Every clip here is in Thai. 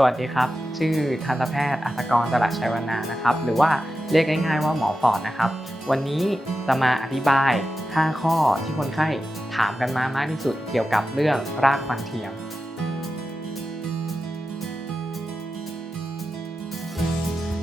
สวัสดีครับ ชื่อทันตแพทย์อัตกรตลาดชัยวรรณานะครับ หรือว่าเรียกง่ายๆว่าหมอปอดนะครับ วันนี้จะมาอธิบาย 5 ข้อที่คนไข้ถามกันมามากที่สุดเกี่ยวกับเรื่องรากฟันเทียม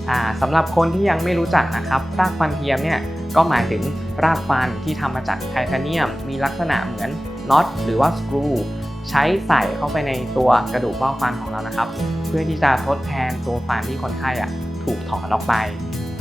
อ่าสำหรับคนที่ยังไม่รู้จักนะครับ รากฟันเทียมเนี่ยก็หมายถึงรากฟันที่ทำมาจากไทเทเนียม มีลักษณะเหมือนน็อตหรือว่าสกรู ใช้ใส่เข้าไปในตัวกระดูกเบ้าฟันของเรานะครับ เพื่อที่จะทดแทนตัวฟันที่คนไข้อะถูกถอนออกไป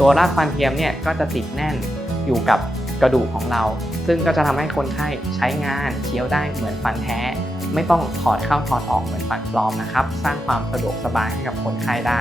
ตัวรากฟันเทียมเนี่ยก็จะติดแน่นอยู่กับกระดูกของเรา ซึ่งก็จะทำให้คนไข้ใช้งานเคี้ยวได้เหมือนฟันแท้ ไม่ต้องถอดเข้าถอดออกเหมือนฟันปลอมนะครับ สร้างความสะดวกสบายให้กับคนไข้ได้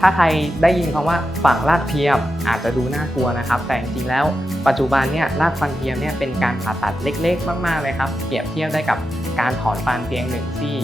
ถ้าใครได้ยินคำว่าฝังรากเทียมอาจจะดูน่ากลัวนะครับ แต่จริงๆแล้วปัจจุบันเนี่ยรากฟันเทียมเนี่ยเป็นการผ่าตัดเล็กๆ มากๆเลยครับเปรียบเทียบได้กับการถอนฟันเพียงหนึ่งซี่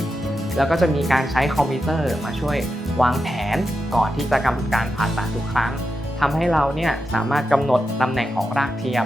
แล้วก็จะมีการใช้คอมพิวเตอร์มาช่วยวางแผนก่อนที่จะกำหนดการผ่าตัดทุกครั้งทำให้เราเนี่ยสามารถกำหนดตำแหน่งของรากเทียม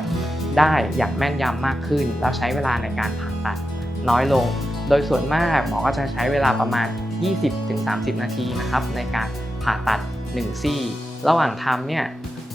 ได้อย่างแม่นยำมากขึ้น แล้วใช้เวลาในการผ่าตัดน้อยลง โดยส่วนมากหมอก็จะใช้เวลาประมาณ 20-30 นาทีนะครับในการ ผ่าตัด 1 ซี่ ระหว่างทำเนี่ย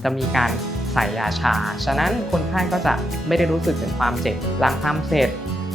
จะมีการใส่ยาชา ฉะนั้นคนไข้ก็จะไม่ได้รู้สึกถึงความเจ็บหลังทำเสร็จ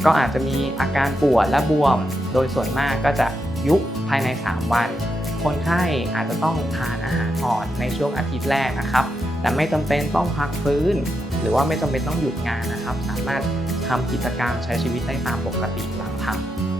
ก็อาจจะมีอาการปวดและบวม โดยส่วนมากก็จะยุบภายใน 3 วัน คนไข้อาจจะต้องทานอาหารอ่อนในช่วงอาทิตย์แรกนะครับ แต่ไม่จำเป็นต้องพักฟื้น หรือว่าไม่จำเป็นต้องหยุดงานนะครับ สามารถทำกิจกรรมใช้ชีวิตได้ตามปกติหลังทำ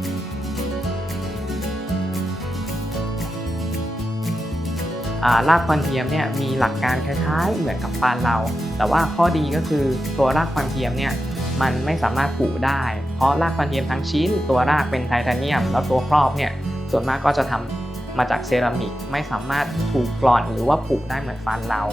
รากฟันเทียมเนี่ยมีหลักการคล้ายๆ เหมือนกับฟันเรา แต่ว่าข้อดีก็คือตัวรากฟันเทียมเนี่ยมันไม่สามารถปลูกได้ เพราะรากฟันเทียมทั้งชิ้น ตัวรากเป็นไทเทเนียม แล้วตัวครอบเนี่ยส่วนมากก็จะทำมาจากเซรามิกไม่สามารถถูกกร่อนหรือว่าปลูกได้เหมือนฟันเรา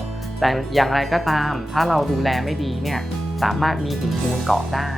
แต่อย่างไรก็ตาม ถ้าเราดูแลไม่ดีเนี่ยสามารถมีหินปูนเกาะได้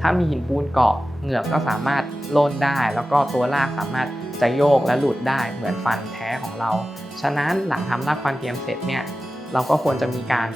ถ้ามีหินปูนเกาะเหงือกก็สามารถล่นได้ แล้วก็ตัวรากสามารถ จะโยกและหลุดได้เหมือนฟันแท้ของเรา ฉะนั้นหลังทำรากฟันเทียมเสร็จเนี่ยเราก็ควรจะมีการ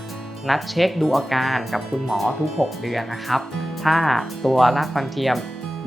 นัดเช็คดูอาการกับคุณหมอทุก 6 เดือนนะครับ ถ้าตัวรากฟันเทียม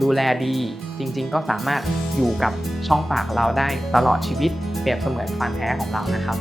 ดูแลดี จริงๆ ก็สามารถอยู่กับช่องปากเราได้ตลอดชีวิต เปรียบเสมือนฟันแท้ของเรานะครับ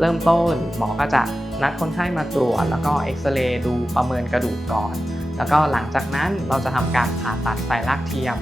เริ่มต้นหมอก็จะนัดคนไข้มาตรวจ แล้วก็เอ็กซเรย์ดูประเมินกระดูกก่อน แล้วก็หลังจากนั้นเราจะทำการผ่าตัดใส่รากเทียม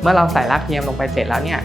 เมื่อเราใส่รากเทียมลงไปเสร็จแล้วเนี่ย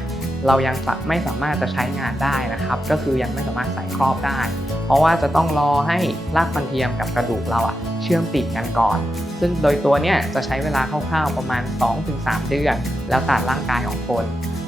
เรายังไม่สามารถจะใช้งานได้นะครับ ก็คือยังไม่สามารถใส่ครอบได้ เพราะว่าจะต้องรอให้รากฟันเทียมกับกระดูกเราอะเชื่อมติดกันก่อน ซึ่งโดยตัวเนี่ยจะใช้เวลาคร่าวๆประมาณ 2-3 เดือน แล้วแต่ร่างกายของคน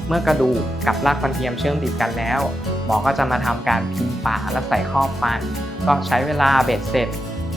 เมื่อกระดูกกับรากฟันเทียมเชื่อมติดกันแล้ว หมอก็จะมาทำการพิมพ์ปาและใส่ครอบฟัน ก็ใช้เวลาเบ็ดเสร็จ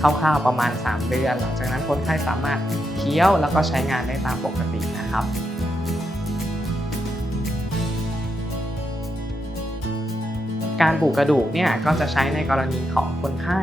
คร่าวๆประมาณ 3 เดือน หลังจากนั้นคนไข้สามารถเคี้ยวแล้วก็ใช้งานได้ตามปกตินะครับการปลูกกระดูกเนี่ยก็จะใช้ในกรณีของคนไข้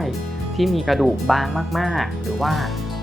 ที่มีกระดูกบางมากๆ หรือว่า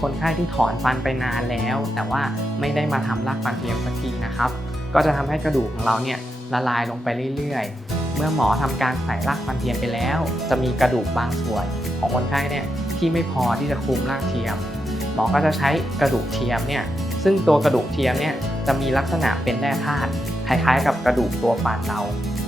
คนไข้ที่ถอนฟันไปนานแล้ว แต่ว่าไม่ได้มาทำรากฟันเทียมสักทีนะครับ ก็จะทำให้กระดูกของเราเนี่ยละลายลงไปเรื่อยๆ เมื่อหมอทำการใส่รากฟันเทียมไปแล้ว จะมีกระดูกบางส่วนของคนไข้เนี่ย ที่ไม่พอที่จะคุมรากเทียม หมอก็จะใช้กระดูกเทียมเนี่ยซึ่งตัวกระดูกเทียมเนี่ยจะมีลักษณะเป็นแร่ธาตุคล้ายๆ กับกระดูกตัวฟันเรา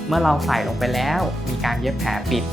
เมื่อเราใส่ลงไปแล้ว มีการเย็บแผลปิด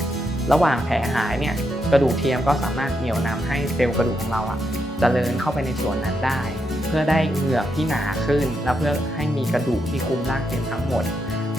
ระหว่างแผลหายเนี่ยกระดูกเทียมก็สามารถเหนี่ยวนำให้เซลล์กระดูกของเราอะเจริญเข้าไปในส่วนนั้นได้ เพื่อได้เหงือกที่หนาขึ้น และเพื่อให้มีกระดูกที่คุมรากเทียมทั้งหมด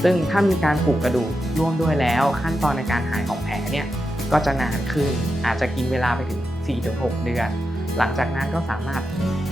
ซึ่งถ้ามีการปลูกกระดูกร่วมด้วยแล้ว ขั้นตอนในการหายของแผลเนี่ย ก็จะนานขึ้น อาจจะกินเวลาไปถึง 4-6 เดือน หลังจากนั้นก็สามารถ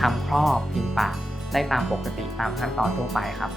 ทำครอบพิมพ์ปากได้ตามปกติตามขั้นตอนทั่วไปครับ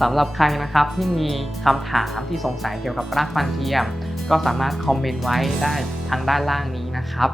สำหรับใครนะครับที่มีคำถามที่สงสัยเกี่ยวกับรากฟันเทียม ก็สามารถคอมเมนต์ไว้ได้ทางด้านล่างนี้นะครับ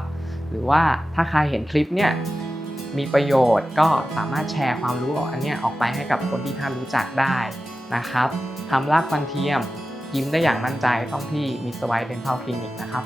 หรือว่าถ้าใครเห็นคลิปเนี่ยมีประโยชน์ก็สามารถแชร์ความรู้อันนี้ออกไปให้กับคนที่ท่านรู้จักได้นะครับทำรากฟันเทียม ยิ้มได้อย่างมั่นใจต้องที่มิสไวท์เดนทัลคลินิกนะครับ